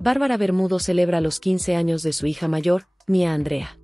Bárbara Bermudo celebra los 15 años de su hija mayor, Mía Andrea.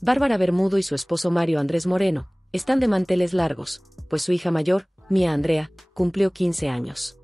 Bárbara Bermudo y su esposo Mario Andrés Moreno están de manteles largos, pues su hija mayor, Mía Andrea, cumplió 15 años.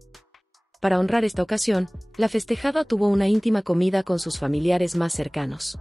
Para honrar esta ocasión, la festejada tuvo una íntima comida con sus familiares más cercanos.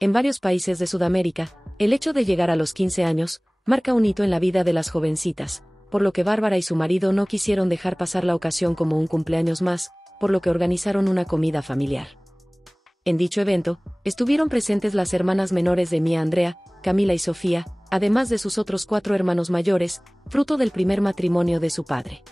En varios países de Sudamérica, el hecho de llegar a los 15 años marca un hito en la vida de las jovencitas, por lo que Bárbara y su marido no quisieron dejar pasar la ocasión como un cumpleaños más, por lo que organizaron una comida familiar. En dicho evento, estuvieron presentes las hermanas menores de Mía Andrea, Camila y Sofía, además de sus otros cuatro hermanos mayores, fruto del primer matrimonio de su padre.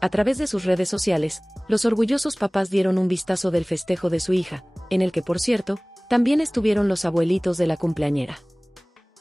A través de sus redes sociales, los orgullosos papás dieron un vistazo del festejo de su hija, en el que por cierto, también estuvieron los abuelitos de la cumpleañera.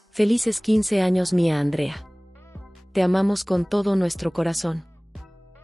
Felices 15 años Mía Andrea. Te amamos con todo nuestro corazón.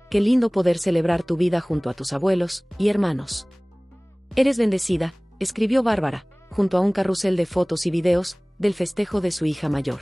Qué lindo poder celebrar tu vida junto a tus abuelos y hermanos. Eres bendecida, escribió Bárbara, junto a un carrusel de fotos y videos, del festejo de su hija mayor.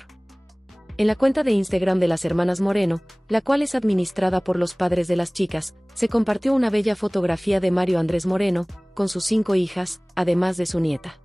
En la cuenta de Instagram de las hermanas Moreno, la cual es administrada por los padres de las chicas, se compartió una bella fotografía de Mario Andrés Moreno, con sus cinco hijas, además de su nieta.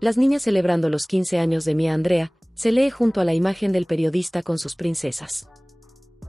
Las niñas celebrando los 15 años de Mía Andrea, se lee junto a la imagen del periodista con sus princesas.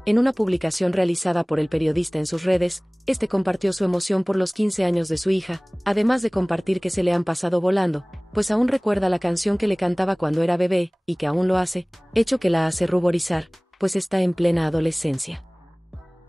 En una publicación realizada por el periodista en sus redes, este compartió su emoción por los 15 años de su hija, además de compartir que se le han pasado volando, pues aún recuerda la canción que le cantaba cuando era bebé, y que aún lo hace, hecho que la hace ruborizar, pues está en plena adolescencia.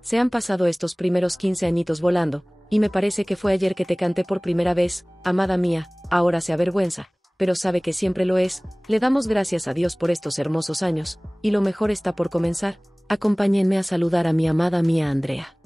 Se han pasado estos primeros 15 añitos volando, y me parece que fue ayer que te canté por primera vez, amada mía, ahora se avergüenza, pero sabe que siempre lo es, le damos gracias a Dios por estos hermosos años, y lo mejor está por comenzar, acompáñenme a saludar a mi amada mía Andrea.